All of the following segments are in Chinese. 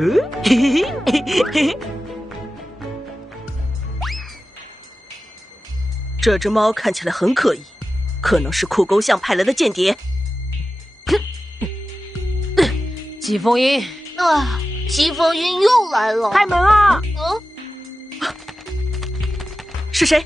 嘿嘿嘿嘿。这只猫看起来很可疑，可能是酷狗巷派来的间谍。疾风鹰，啊，疾风鹰又来了！开门啊！嗯，是谁？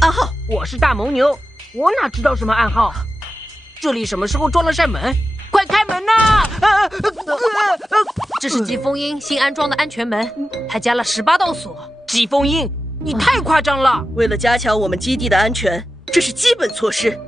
暗号？我是大蒙牛，我哪知道什么暗号？这里什么时候装了扇门？快开门呐！这是季风鹰新安装的安全门，还加了十八道锁。季风鹰，你太夸张了！为了加强我们基地的安全，这是基本措施。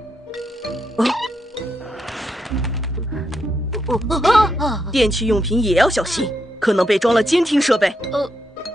电器用品也要小心，可能被装了监听设备。呃，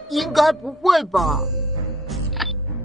应该不会吧？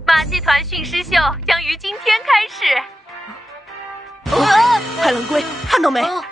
马戏团驯狮秀将于今天开始。海蓝龟，看到没？啊，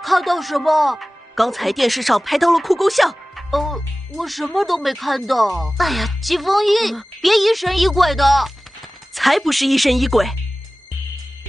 看到什么？刚才电视上拍到了酷狗巷。呃，我什么都没看到。哎呀，季风鹰，别疑神疑鬼的。才不是疑神疑鬼！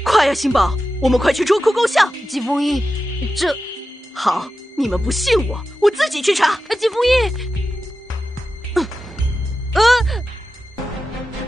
快呀，星宝，我们快去捉酷狗巷！季风一，这好，你们不信我，我自己去查。季风一，嗯，呃，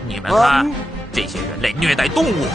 你们看，这些人类虐待动物，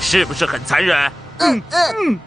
是不是很残忍？嗯嗯嗯，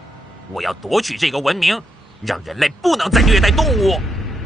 我要夺取这个文明，让人类不能再虐待动物。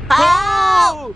好。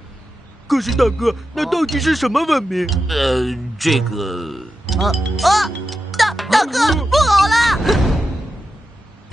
可是大哥，那到底是什么文明？呃，这个啊啊！大大哥，不好了！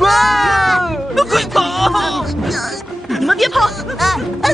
啊！快跑！你们别跑！啊！啊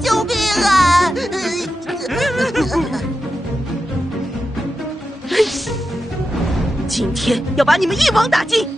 救命啊！今天要把你们一网打尽！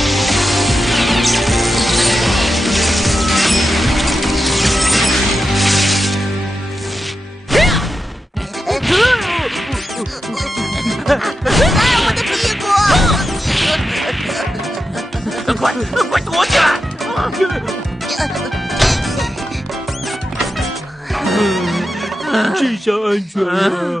安全了。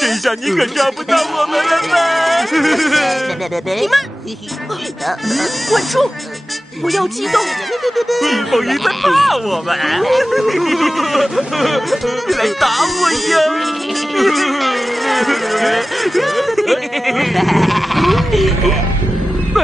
这下你可抓不到我们了吧？你们稳住！不要激动！疾风鹰在怕我们，你来打我呀！大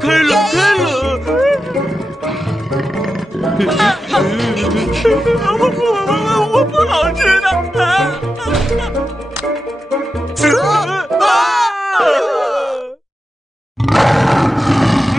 开了，开了。我不，我我不好吃的。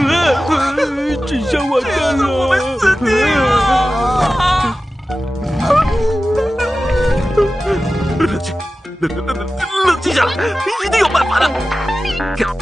呃这下完蛋了，我们死定冷一定有办法的。看，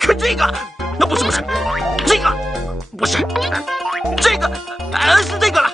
看这个，那不是不是，这个不是，这个，呃，是这个了。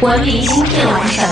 文明芯片完成。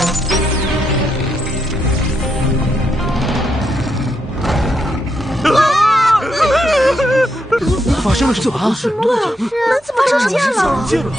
生了什么？门怎么不见了？见了，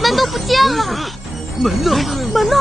门都不见了！门呢？门呢？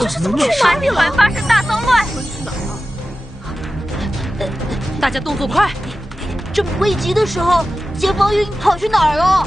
这是怎么去马戏团发生大骚乱，去哪了大家动作快！这么危急的时候，解放鹰跑去哪儿了？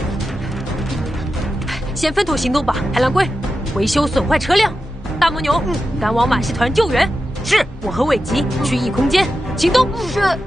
先分头行动吧，海蓝龟，维修损坏车辆；大魔牛，赶往马戏团救援。是我和伟吉去异空间行动。是，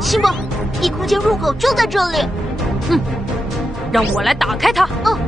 星宝，异空间入口就在这里。哼让我来打开它。嗯，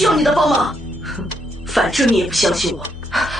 需要你的帮忙，反正你也不相信我。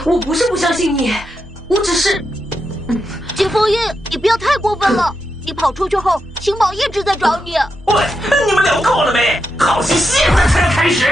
我不是不相信你，我只是……金风印，你不要太过分了。你跑出去后，星宝一直在找你。喂，你们聊够了没？好戏现在才要开始。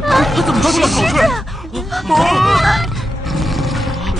他怎么突然跑出来？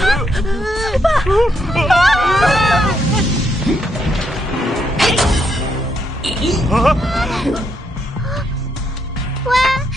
哇！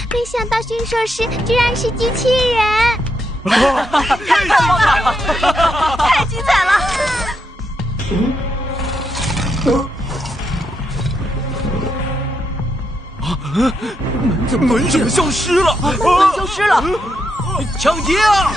没想到驯兽师居然是机器人，太棒了，太精彩了！门怎么消失了？门消失了，抢劫啊！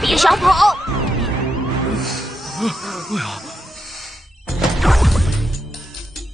别想跑！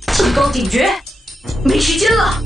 提高警觉，没时间了。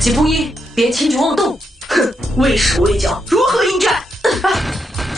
疾风鹰，别轻举妄动！哼，畏手畏脚，如何应战？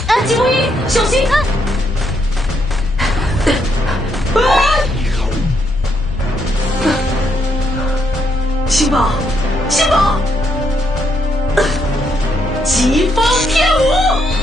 啊，疾风鹰，小心！啊星宝，星宝，疾风天舞！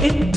嘿嘿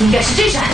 应该是这扇。啊！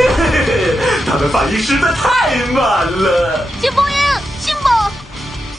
他们反应实在太慢了。疾风鹰，星宝，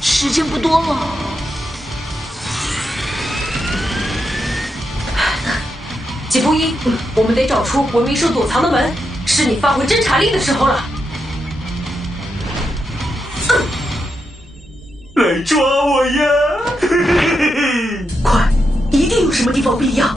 时间不多了。疾风鹰，我们得找出文明兽躲藏的门，是你发挥侦察力的时候了。抓我呀！快，一定有什么地方不一样。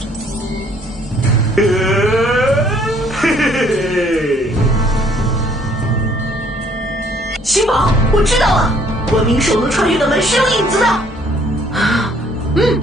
星宝，我知道了，文明手能穿越的门是有影子的。啊，嗯，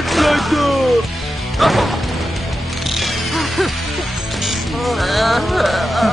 的？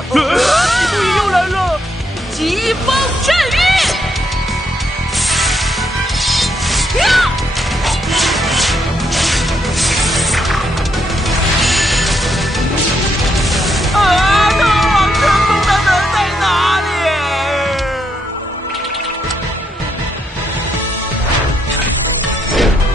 疾风鹰又来了！疾风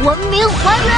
文明还原！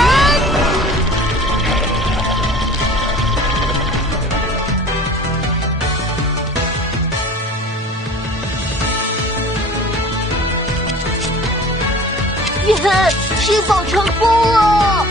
耶！吸宝成功了！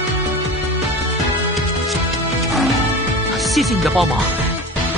谢谢你的帮忙。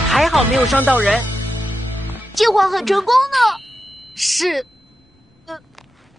还好没有伤到人。计划很成功呢。是，呃，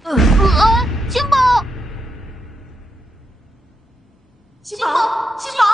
啊，星宝，星宝，星宝，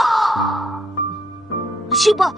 星宝，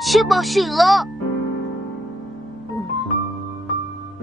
星宝醒了。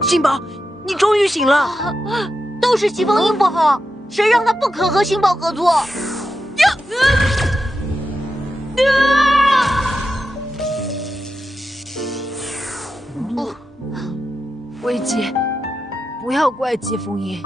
杏宝，你终于醒了。都是疾风英不好，谁让他不肯和星宝合作？危机，不要怪季风鹰。